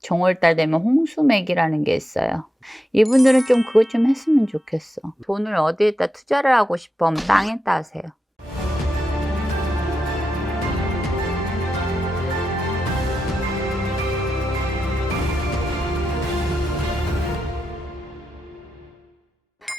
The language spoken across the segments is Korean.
정월달 되면 홍수맥이라는 게 있어요. 이분들은 좀 그것 좀 했으면 좋겠어. 돈을 어디에다 투자를 하고 싶어 하면 땅에다 하세요.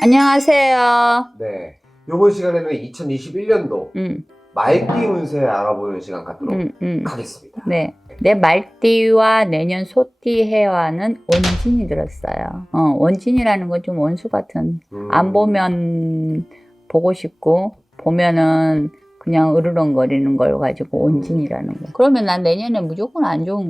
안녕하세요. 네. 이번 시간에는 2021년도 음, 말띠 운세 알아보는 시간 갖도록 음, 음. 하겠습니다. 네. 내 말띠와 내년 소띠 해와는 원진이 들었어요. 어, 원진이라는 건 좀 원수 같은. 음, 안 보면 보고 싶고, 보면은 그냥 으르렁거리는 걸 가지고 원진이라는 거. 그러면 난 내년에 무조건 안 좋은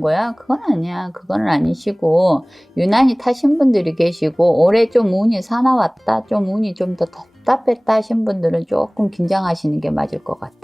거야? 그건 아니야. 그건 아니시고, 유난히 타신 분들이 계시고, 올해 좀 운이 사나웠다, 좀 운이 좀 더 답답했다 하신 분들은 조금 긴장하시는 게 맞을 것 같아.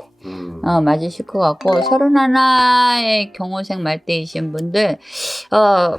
음, 어, 맞으실 것 같고, 서른 하나의 경호생 말대이신 분들, 어,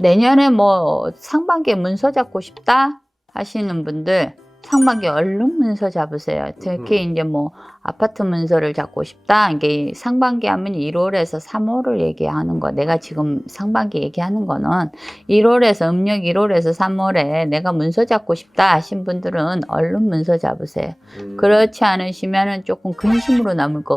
내년에 뭐 상반기에 문서 잡고 싶다 하시는 분들, 상반기 얼른 문서 잡으세요. 특히 음. 이제 뭐 아파트 문서를 잡고 싶다. 이게 상반기 하면 1월에서 3월을 얘기하는 거. 내가 지금 상반기 얘기하는 거는 1월에서 음력 1월에서 3월에 내가 문서 잡고 싶다 하신 분들은 얼른 문서 잡으세요. 음, 그렇지 않으시면은 조금 근심으로 남을 것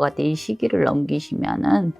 같아. 이 시기를 넘기시면은.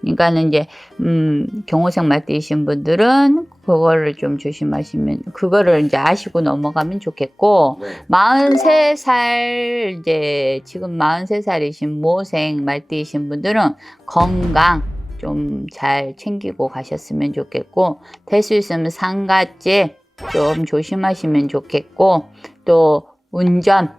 그러니까는 이제, 음, 경호생 말띠이신 분들은 그거를 좀 조심하시면, 그거를 이제 아시고 넘어가면 좋겠고, 네. 43살, 이제, 지금 43살이신 모생 말띠이신 분들은 건강 좀 잘 챙기고 가셨으면 좋겠고, 될 수 있으면 상가죄 좀 조심하시면 좋겠고, 또 운전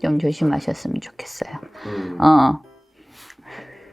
좀 조심하셨으면 좋겠어요. 음, 어.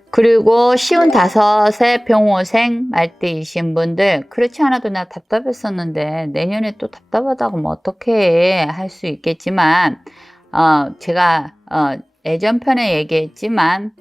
그리고 쉬운 다섯의 병호생 말띠이신 분들 그렇지 않아도 나 답답했었는데 내년에 또 답답하다고 뭐 어떻게 할 수 있겠지만 어 제가 어 예전편에 얘기했지만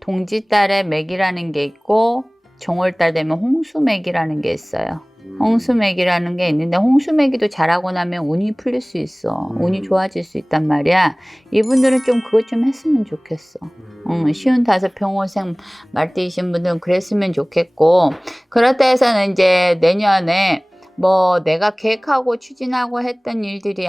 동지달에 맥이라는 게 있고 정월달 되면 홍수맥이라는 게 있어요. 음, 홍수맥이라는 게 있는데 홍수맥이도 잘하고 나면 운이 풀릴 수 있어. 음. 운이 좋아질 수 있단 말이야. 이분들은 좀 그것 좀 했으면 좋겠어. 음, 음, 쉬운 다섯 평호생 말띠이신 분들은 그랬으면 좋겠고 그렇다 해서는 이제 내년에 뭐 내가 계획하고 추진하고 했던 일들이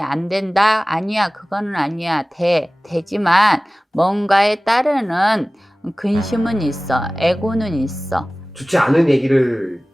안 된다 아니야 그거는 아니야 돼 되지만 뭔가에 따르는 근심은 있어 애고는 있어 좋지 않은 얘기를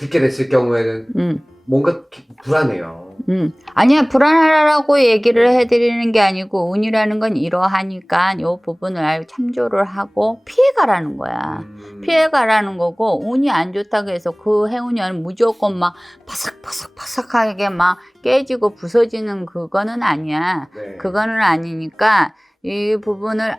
듣게 됐을 경우에는 음. 뭔가 기- 불안해요. 음, 아니야, 불안하라고 얘기를 해드리는 게 아니고, 운이라는 건 이러하니까 이 부분을 알고 참조를 하고 피해가라는 거야. 음, 피해가라는 거고, 운이 안 좋다고 해서 그 해운년 무조건 막 바삭바삭바삭하게 막 깨지고 부서지는 그거는 아니야. 네. 그거는 아니니까, 이 부분을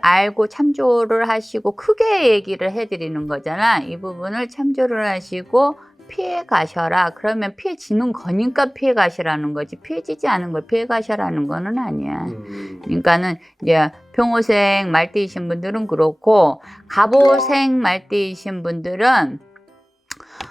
알고 참조를 하시고, 크게 얘기를 해드리는 거잖아. 이 부분을 참조를 하시고, 피해 가셔라. 그러면 피해지는 거니까 피해 가시라는 거지. 피해지지 않은 걸 피해 가셔라는 거는 아니야. 음, 그러니까는 이제 평호생 말띠이신 분들은 그렇고 갑오생 말띠이신 분들은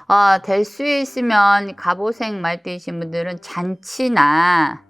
어, 될 수 있으면 갑오생 말띠이신 분들은 잔치나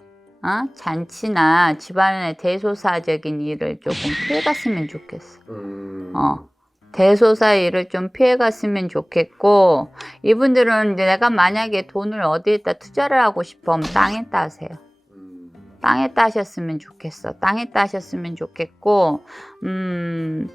어? 잔치나 집안의 대소사적인 일을 조금 피해갔으면 좋겠어. 음, 어. 대소사 일을 좀 피해갔으면 좋겠고 이분들은 이제 내가 만약에 돈을 어디에다 투자를 하고 싶어 하면 땅에다 하세요. 음, 땅에다 하셨으면 좋겠어. 땅에다 하셨으면 좋겠고 음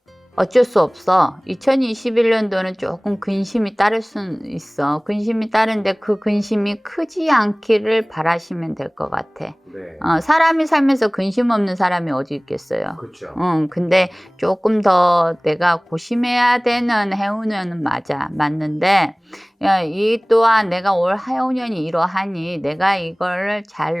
어쩔 수 없어. 2021년도는 조금 근심이 따를 수 있어. 근심이 따른데 그 근심이 크지 않기를 바라시면 될 것 같아. 네. 어, 사람이 살면서 근심 없는 사람이 어디 있겠어요. 그렇죠. 응, 근데 조금 더 내가 고심해야 되는 해운년은 맞아. 맞는데, 야, 이 또한 내가 올 해운년이 이러하니 내가 이거를 잘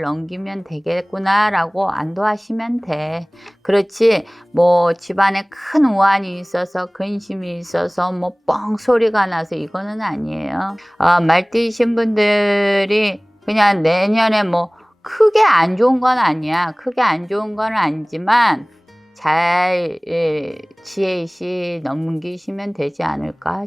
넘기면 되겠구나라고 안도하시면 돼. 그렇지, 뭐 집안에 큰 우환이 있어서 근심이 있어서 뭐 뻥 소리가 나서 이거는 아니에요. 어, 말띠이신 분들이 그냥 내년에 뭐 크게 안 좋은 건 아니야. 크게 안 좋은 건 아니지만 잘 예, 지혜시 넘기시면 되지 않을까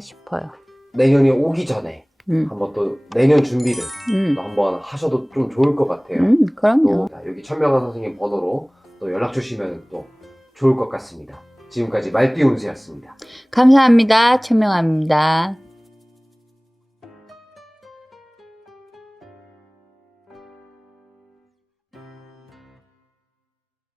싶어요. 내년이 오기 전에 음, 한번 또 내년 준비를 음, 또 한번 하셔도 좀 좋을 것 같아요. 음, 그럼요. 또 자, 여기 천명환 선생님 번호로 또 연락 주시면 또 좋을 것 같습니다. 지금까지 말띠 운세였습니다. 감사합니다. 천명합니다.